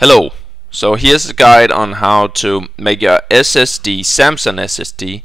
Hello, so here's a guide on how to make your SSD, Samsung SSD,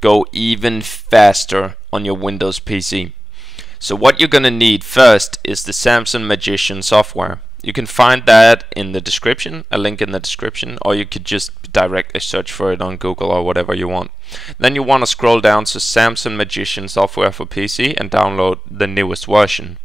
go even faster on your Windows PC. So what you're gonna need first is the Samsung Magician software. You can find that in the description, a link in the description, or you could just directly search for it on Google or whatever you want. Then you want to scroll down to Samsung Magician software for PC and download the newest version.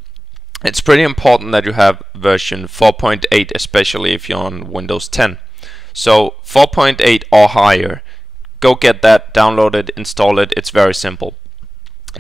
It's pretty important that you have version 4.8 especially if you're on Windows 10. So 4.8 or higher. Go get that, download it, install it, it's very simple.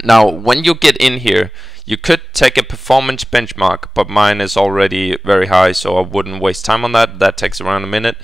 Now when you get in here you could take a performance benchmark but mine is already very high so I wouldn't waste time on that. That takes around a minute.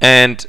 And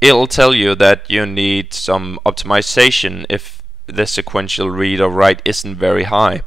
it'll tell you that you need some optimization if the sequential read or write isn't very high.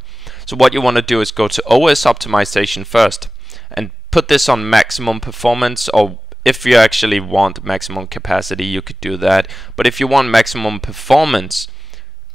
So what you want to do is go to OS optimization first and put this on maximum performance or if you actually want maximum capacity you could do that. But if you want maximum performance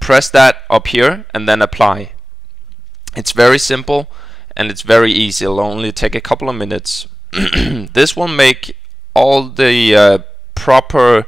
press that up here and then apply. It's very simple and it's very easy. It'll only take a couple of minutes. This will make all the uh, proper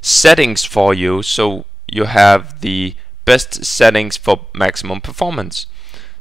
settings for you so you have the best settings for maximum performance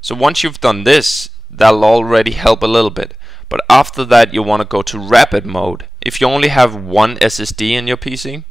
so once you've done this, that'll already help a little bit. But after that, you want to go to rapid mode. If you only have one SSD in your PC,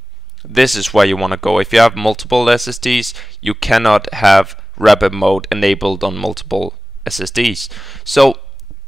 this is where you want to go. If you have multiple SSDs, you cannot have rapid mode enabled on multiple SSDs. So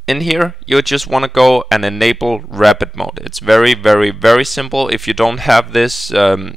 in here, you just want to go and enable rapid mode. It's very, very, very simple. If you don't have this, um,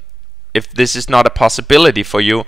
if this is not a possibility for you,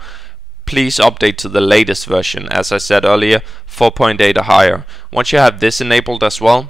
please update to the latest version. As I said earlier 4.8 or higher. Once you have this enabled as well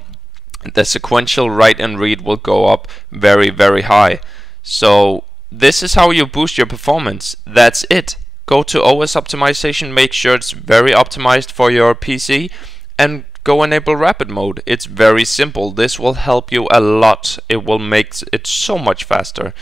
the sequential write and read will go up very very high. So this is how you boost your performance. That's it. Go to OS optimization make sure it's very optimized for your PC and go enable rapid mode. It's very simple. This will help you a lot. It will make it so much faster.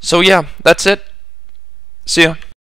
So yeah that's it. See ya